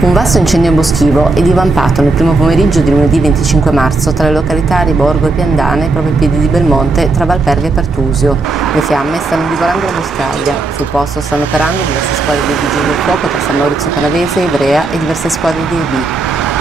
Un vasto incendio boschivo è divampato nel primo pomeriggio di lunedì 25 marzo tra le località Riborgo e Piandane, proprio ai piedi di Belmonte, tra Valperga e Pertusio. Le fiamme stanno divorando la boscaglia. Sul posto stanno operando diverse squadre di vigili del fuoco tra San Maurizio Canavese, Ivrea e diverse squadre di EB.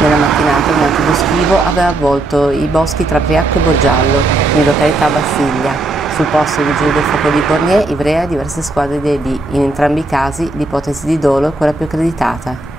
Nella mattinata un altro boschivo aveva avvolto i boschi tra Priacco e Borgiallo, in località Bassiglia. Sul posto i vigili del fuoco di Cornier, Ivrea e diverse squadre di EB. In entrambi i casi l'ipotesi di dolo è quella più accreditata.